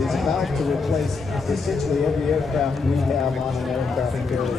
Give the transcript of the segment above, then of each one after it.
is about to replace essentially every aircraft we have on an aircraft carrier.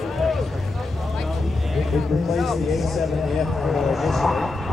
It replaced the A-7F initially.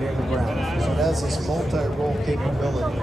So it has this multi-role capability.